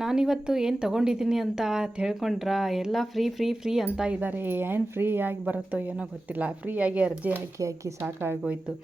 ನಾನಿವತ್ತು ಏನು ತೊಗೊಂಡಿದ್ದೀನಿ ಅಂತ ತಿಳ್ಕೊಂಡ್ರಾ, ಎಲ್ಲ ಫ್ರೀ ಫ್ರೀ ಫ್ರೀ ಅಂತ ಇದ್ದಾರೆ ಏನು ಫ್ರೀಯಾಗಿ ಬರುತ್ತೋ ಏನೋ ಗೊತ್ತಿಲ್ಲ. ಫ್ರೀಯಾಗಿ ಅರ್ಜಿ ಹಾಕಿ ಹಾಕಿ ಸಾಕಾಗೋಯ್ತು.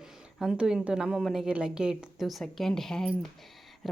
ಅಂತೂ ಇಂತೂ ನಮ್ಮ ಮನೆಗೆ ಲಗ್ಗೆ ಇಟ್ಟಿತ್ತು ಸೆಕೆಂಡ್ ಹ್ಯಾಂಡ್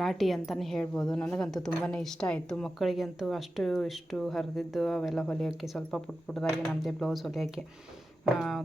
ರಾಟಿ ಅಂತಲೇ ಹೇಳ್ಬೋದು. ನನಗಂತೂ ತುಂಬಾ ಇಷ್ಟ ಆಯಿತು. ಮಕ್ಕಳಿಗಂತೂ ಅಷ್ಟು ಇಷ್ಟು ಹರಿದಿದ್ದು ಅವೆಲ್ಲ ಹೊಲಿಯೋಕ್ಕೆ ಸ್ವಲ್ಪ ಪುಟ್ಟ ಪುಟ್ಟದಾಗಿ ನಮ್ಮದೇ ಬ್ಲೌಸ್ ಹೊಲಿಯೋಕ್ಕೆ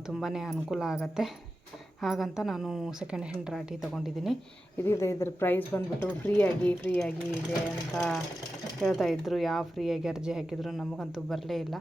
ತುಂಬಾ ಅನುಕೂಲ ಆಗುತ್ತೆ. ಹಾಗಂತ ನಾನು ಸೆಕೆಂಡ್ ಹ್ಯಾಂಡ್ ರಾಟಿ ತೊಗೊಂಡಿದ್ದೀನಿ. ಇದಿದೆ ಇದ್ರ ಪ್ರೈಸ್ ಬಂದುಬಿಟ್ಟು ಫ್ರೀಯಾಗಿ ಫ್ರೀಯಾಗಿ ಇದೆ ಅಂತ ಹೇಳ್ತಾಯಿದ್ರು ಯಾವ ಫ್ರೀಯಾಗಿ ಅರ್ಜಿ ಹಾಕಿದ್ರು ನಮಗಂತೂ ಬರಲೇ ಇಲ್ಲ.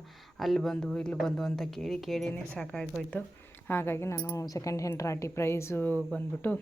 ಅಲ್ಲಿ ಬಂದು, ಇಲ್ಲಿ ಬಂದು ಅಂತ ಕೇಳಿ, ಕೇಳಿನೇ ಸಾಕಾಗೋಯ್ತು ಹಾಗಾಗಿ ನಾನು ಸೆಕೆಂಡ್ ಹ್ಯಾಂಡ್ ರಾಟಿ ಪ್ರೈಸು ಬಂದುಬಿಟ್ಟು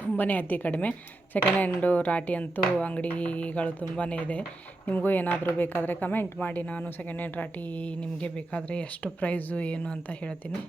ತುಂಬಾ ಅತಿ ಕಡಿಮೆ. ಸೆಕೆಂಡ್ ಹ್ಯಾಂಡು ರಾಟಿ ಅಂತೂ ಅಂಗಡಿಗಳು ತುಂಬಾ ಇದೆ. ನಿಮಗೂ ಏನಾದರೂ ಬೇಕಾದರೆ ಕಮೆಂಟ್ ಮಾಡಿ. ನಾನು ಸೆಕೆಂಡ್ ಹ್ಯಾಂಡ್ ರಾಟಿ ನಿಮಗೆ ಬೇಕಾದರೆ ಎಷ್ಟು ಪ್ರೈಸು ಏನು ಅಂತ ಹೇಳ್ತೀನಿ.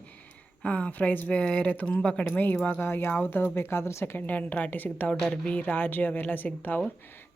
ಪ್ರೈಸ್ ಬೇರೆ ತುಂಬ ಕಡಿಮೆ. ಇವಾಗ ಯಾವುದು ಬೇಕಾದರೂ ಸೆಕೆಂಡ್ ಹ್ಯಾಂಡ್ ರಾಟಿ ಸಿಗ್ತಾವೆ, ಡರ್ಬಿ, ರಾಜ್ ಅವೆಲ್ಲ ಸಿಗ್ತಾವೆ.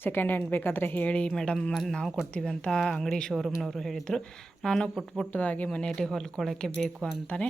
ಸೆಕೆಂಡ್ ಹ್ಯಾಂಡ್ ಬೇಕಾದರೆ ಹೇಳಿ ಮೇಡಮ್ ನಾವು ಕೊಡ್ತೀವಿ ಅಂತ ಅಂಗಡಿ ಶೋರೂಮ್ನವರು ಹೇಳಿದರು. ನಾನು ಪುಟ್ಟ ಪುಟ್ಟದಾಗಿ ಮನೆಯಲ್ಲಿ ಹೊಲ್ಕೊಳ್ಳೋಕ್ಕೆ ಬೇಕು ಅಂತಲೇ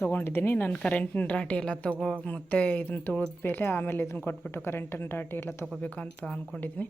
ತೊಗೊಂಡಿದ್ದೀನಿ. ನಾನು ಕರೆಂಟಿನ ರಾಟಿ ಎಲ್ಲ ತಗೋ, ಮತ್ತೆ ಇದನ್ನು ತುಳಿದ ಮೇಲೆ ಆಮೇಲೆ ಇದನ್ನು ಕೊಟ್ಬಿಟ್ಟು ಕರೆಂಟಿನ ರಾಟಿ ಎಲ್ಲ ತೊಗೋಬೇಕು ಅಂತ ಅಂದ್ಕೊಂಡಿದ್ದೀನಿ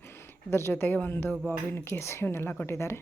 ಅದ್ರ ಜೊತೆಗೆ ಒಂದು ಬಾಬಿನ ಕೇಸ್ ಇವನ್ನೆಲ್ಲ ಕೊಟ್ಟಿದ್ದಾರೆ.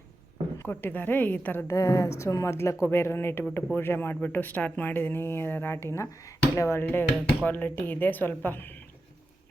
ಕೊಟ್ಟಿದ್ದಾರೆ. ಈ ಥರದ ಸೊ, ಮೊದಲು ಕುಬೇರನ ಇಟ್ಬಿಟ್ಟು ಪೂಜೆ ಮಾಡಿಬಿಟ್ಟು ಸ್ಟಾರ್ಟ್ ಮಾಡಿದ್ದೀನಿ ರಾಟಿನ. ಇಲ್ಲ ಒಳ್ಳೆ ಕ್ವಾಲಿಟಿ ಇದೆ. ಸ್ವಲ್ಪ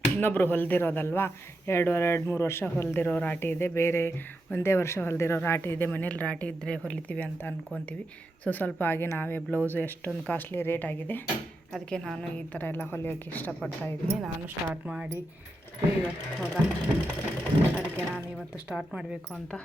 ಇನ್ನೊಬ್ಬರು ಹೊಲಿದಿರೋದಲ್ವ? ಎರಡು ಎರಡು ಮೂರು ವರ್ಷ ಹೊಲಿದಿರೋ ರಾಟಿ ಇದೆ. ಬೇರೆ ಒಂದೇ ವರ್ಷ ಹೊಲಿದಿರೋ ರಾಟಿ ಇದೆ. ಮನೇಲಿ ರಾಟಿ ಇದ್ದರೆ ಹೊಲಿತೀವಿ ಅಂತ ಅಂದ್ಕೊತೀವಿ ಸೊ ಸ್ವಲ್ಪ ಹಾಗೆ ನಾವೇ ಬ್ಲೌಸು ಎಷ್ಟೊಂದು ಕಾಸ್ಟ್ಲಿ ರೇಟ್ ಆಗಿದೆ. ಅದಕ್ಕೆ ನಾನು ಈ ಥರ ಎಲ್ಲ ಹೊಲಿಯೋಕ್ಕೆ ಇಷ್ಟಪಡ್ತಾ ಇದ್ದೀನಿ. ನಾನು ಸ್ಟಾರ್ಟ್ ಮಾಡಿ, ಇವತ್ತು ಹೋಗ ಅದಕ್ಕೆ ನಾನು ಇವತ್ತು ಸ್ಟಾರ್ಟ್ ಮಾಡಬೇಕು ಅಂತ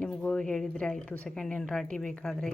ನಿಮಗೂ ಹೇಳಿದರೆ ಆಯಿತು ಸೆಕೆಂಡ್ ಹ್ಯಾಂಡ್ ರಾಟಿ ಬೇಕಾದರೆ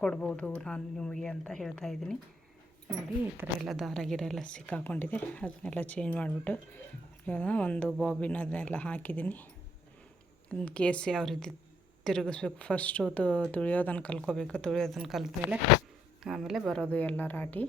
ಕೊಡ್ಬೋದು ನಾನು ನಿಮಗೆ ಅಂತ ಹೇಳ್ತಾ ಇದ್ದೀನಿ. ನೋಡಿ, ಈ ಥರ ಎಲ್ಲ ದಾರ ಗಿರ ಎಲ್ಲ ಸಿಕ್ಕಾಕೊಂಡಿದೆ. ಅದನ್ನೆಲ್ಲ ಚೇಂಜ್ ಮಾಡಿಬಿಟ್ಟು ಒಂದು ಬಾಬಿನ ಅದನ್ನೆಲ್ಲ ಹಾಕಿದ್ದೀನಿ ಕೇಸ್ ಯಾವ ರೀತಿ ತಿರುಗಿಸ್ಬೇಕು ಫಸ್ಟು ತುಳಿಯೋದನ್ನು ಕಲ್ತ್ಕೋಬೇಕು, ತುಳಿಯೋದನ್ನು ಕಲಿತ್ಮೇಲೆ ಆಮೇಲೆ ಬರೋದು ಎಲ್ಲ ರಾಟಿ.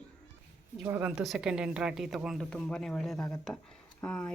ಇವಾಗಂತೂ ಸೆಕೆಂಡ್ ಹ್ಯಾಂಡ್ ರಾಟಿ ತೊಗೊಂಡು ತುಂಬಾ ಒಳ್ಳೆಯದಾಗತ್ತೆ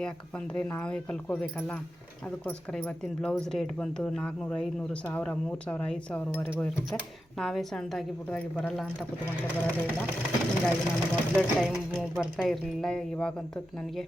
ಯಾಕಪ್ಪ ಅಂದರೆ ನಾವೇ ಕಲ್ತ್ಕೋಬೇಕಲ್ಲ. ಅದಕ್ಕೋಸ್ಕರ ಇವತ್ತಿನ ಬ್ಲೌಸ್ ರೇಟ್ ಬಂತು ನಾಲ್ಕುನೂರು, ಐದುನೂರು ಸಾವಿರ, ಮೂರು ಸಾವಿರ, ಐದು ಸಾವಿರವರೆಗೂ ಇರುತ್ತೆ. ನಾವೇ ಸಣ್ಣದಾಗಿ ಪುಟ್ಟದಾಗಿ ಬರಲ್ಲ ಅಂತ ಕೂತ್ಕೊಂಡ್ರೆ ಬರೋದೇ ಇಲ್ಲ. ಹೀಗಾಗಿ ನಾನು ಮೊದಲು ಟೈಮು ಬರ್ತಾ ಇರಲಿಲ್ಲ, ಇವಾಗಂತೂ ನನಗೆ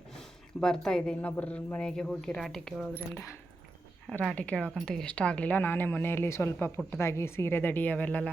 ಬರ್ತಾ ಇದೆ. ಇನ್ನೊಬ್ಬರ ಮನೆಗೆ ಹೋಗಿ ರಾಟಿ ಕೇಳೋದ್ರಿಂದ ರಾಟಿ ಕೇಳೋಕ್ಕಂತೂ ಇಷ್ಟ ಆಗಲಿಲ್ಲ. ನಾನೇ ಮನೆಯಲ್ಲಿ ಸ್ವಲ್ಪ ಪುಟ್ಟದಾಗಿ ಸೀರೆ, ದಡಿ ಅವೆಲ್ಲ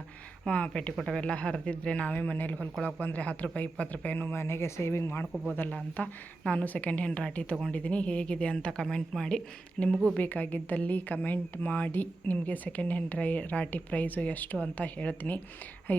ಪೆಟ್ಟಿಕೋಟ್ ಅವೆಲ್ಲ ಹರಿದಿದ್ರೆ ನಾವೇ ಮನೇಲಿ ಹೊಲ್ಕೊಳಕ್ಕೆ ಬಂದರೆ ಹತ್ತು ರೂಪಾಯಿ, ಇಪ್ಪತ್ತು ರೂಪಾಯಿನೂ ಮನೆಗೆ ಸೇವಿಂಗ್ ಮಾಡ್ಕೋಬೋದಲ್ಲ ಅಂತ ನಾನು ಸೆಕೆಂಡ್ ಹ್ಯಾಂಡ್ ರಾಟಿ ತೊಗೊಂಡಿದ್ದೀನಿ. ಹೇಗಿದೆ ಅಂತ ಕಮೆಂಟ್ ಮಾಡಿ. ನಿಮಗೂ ಬೇಕಾಗಿದ್ದಲ್ಲಿ ಕಮೆಂಟ್ ಮಾಡಿ. ನಿಮಗೆ ಸೆಕೆಂಡ್ ಹ್ಯಾಂಡ್ ರೈ, ರಾಟಿ ಪ್ರೈಸು ಎಷ್ಟು ಅಂತ ಹೇಳ್ತೀನಿ.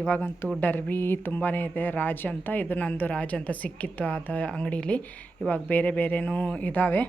ಇವಾಗಂತೂ ಡರ್ಬಿ ತುಂಬಾ ಇದೆ. ರಾಜ್ ಅಂತ, ಇದು ನಂದು ರಾಜ್ ಅಂತ ಸಿಕ್ಕಿತ್ತು ಅದು ಅಂಗಡೀಲಿ. ಇವಾಗ ಬೇರೆ ಬೇರೆನೂ ಇದ್ದಾವೆ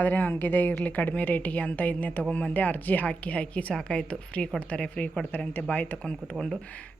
ಆದರೆ ನನಗಿದೆ ಇರಲಿ ಕಡಿಮೆ ರೇಟಿಗೆ ಅಂತ ಇದನ್ನೇ ತೊಗೊಂಬಂದೆ ಅರ್ಜಿ ಹಾಕಿ ಹಾಕಿ ಸಾಕಾಯಿತು. ಫ್ರೀ ಕೊಡ್ತಾರೆ ಫ್ರೀ ಕೊಡ್ತಾರೆ ಅಂತ ಬಾಯಿ ತಗೊಂಡು ಕೂತ್ಕೊಂಡು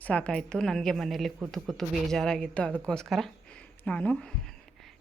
ಸಾಕಾಯಿತು. ನನಗೆ ಮನೆಯಲ್ಲಿ ಕೂತು ಕೂತು ಬೇಜಾರಾಗಿತ್ತು. ಅದಕ್ಕೋಸ್ಕರ ನಾನು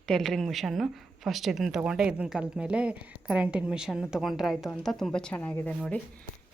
ಟೈಲ್ರಿಂಗ್ ಮಿಷನ್ನು ಫಸ್ಟ್ ಇದನ್ನು ತೊಗೊಂಡೆ. ಇದನ್ನು ಕಲ್ತ ಮೇಲೆ ಕರೆಂಟಿನ ಮಿಷನ್ನು ತೊಗೊಂಡ್ರಾಯಿತು ಅಂತ ತುಂಬ ಚೆನ್ನಾಗಿದೆ ನೋಡಿ.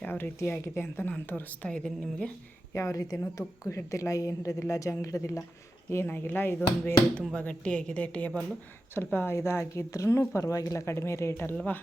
ಯಾವ ರೀತಿಯಾಗಿದೆ ಅಂತ ನಾನು ತೋರಿಸ್ತಾ ಇದ್ದೀನಿ ನಿಮಗೆ. ಯಾವ ರೀತಿಯೂ ತುಕ್ಕು ಹಿಡ್ದಿಲ್ಲ, ಏನು ಹಿಡಿದಿಲ್ಲ, ಜಂಗ್ ಹಿಡ್ದಿಲ್ಲ. ಏನಾಗಿಲ್ಲ, ಇದೊಂದು ಬೇರೆ ತುಂಬ ಗಟ್ಟಿಯಾಗಿದೆ ಟೇಬಲ್ಲು. ಸ್ವಲ್ಪ ಇದಾಗಿದ್ರೂ ಪರವಾಗಿಲ್ಲ, ಕಡಿಮೆ ರೇಟ್ ಅಲ್ವಾ?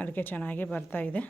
ಅದಕ್ಕೆ ಚೆನ್ನಾಗಿ ಬರ್ತಾಯಿದೆ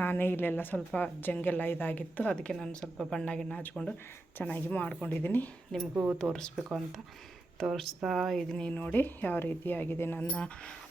ನಾನೇ ಇಲ್ಲೆಲ್ಲ ಸ್ವಲ್ಪ ಜಂಗೆಲ್ಲ ಇದಾಗಿತ್ತು, ಅದಕ್ಕೆ ನಾನು ಸ್ವಲ್ಪ ಬಣ್ಣ ಗಿಣ್ಣ ಹಚ್ಕೊಂಡು ಚೆನ್ನಾಗಿ ಮಾಡ್ಕೊಂಡಿದ್ದೀನಿ. ನಿಮಗೂ ತೋರಿಸ್ಬೇಕು ಅಂತ. ತೋರಿಸ್ತಾ ಇದ್ದೀನಿ ನೋಡಿ, ಯಾವ ರೀತಿಯಾಗಿದೆ ನನ್ನ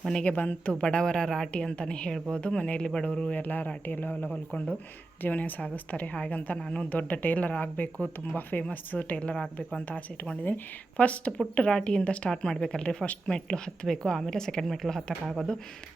ಮನೆಗೆ ಬಂತು ಬಡವರ ರಾಟಿ ಅಂತಲೇ ಹೇಳ್ಬೋದು. ಮನೆಯಲ್ಲಿ ಬಡವರು ಎಲ್ಲ ರಾಟಿ ಎಲ್ಲ ಎಲ್ಲ ಹೊಲ್ಕೊಂಡು ಜೀವನ ಸಾಗಿಸ್ತಾರೆ. ಹಾಗಂತ ನಾನು ದೊಡ್ಡ ಟೇಲರ್ ಆಗಬೇಕು, ತುಂಬ ಫೇಮಸ್ ಟೇಲರ್ ಆಗಬೇಕು ಅಂತ ಆಸೆ ಇಟ್ಕೊಂಡಿದ್ದೀನಿ. ಫಸ್ಟ್ ಪುಟ್ಟ ರಾಟಿಯಿಂದ ಸ್ಟಾರ್ಟ್ ಮಾಡಬೇಕಲ್ರಿ. ಫಸ್ಟ್ ಮೆಟ್ಲು ಹತ್ತಬೇಕು, ಆಮೇಲೆ ಸೆಕೆಂಡ್ ಮೆಟ್ಲು ಹತ್ತೋಕ್ಕಾಗೋದು,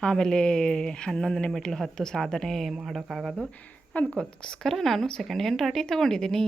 ಆಮೇಲೆ ಹನ್ನೊಂದನೇ ಮೆಟ್ಲು ಹತ್ತು ಸಾಧನೆ ಮಾಡೋಕ್ಕಾಗೋದು. ಅದಕ್ಕೋಸ್ಕರ ನಾನು ಸೆಕೆಂಡ್ ಹ್ಯಾಂಡ್ ರಾಟಿ ತೊಗೊಂಡಿದ್ದೀನಿ.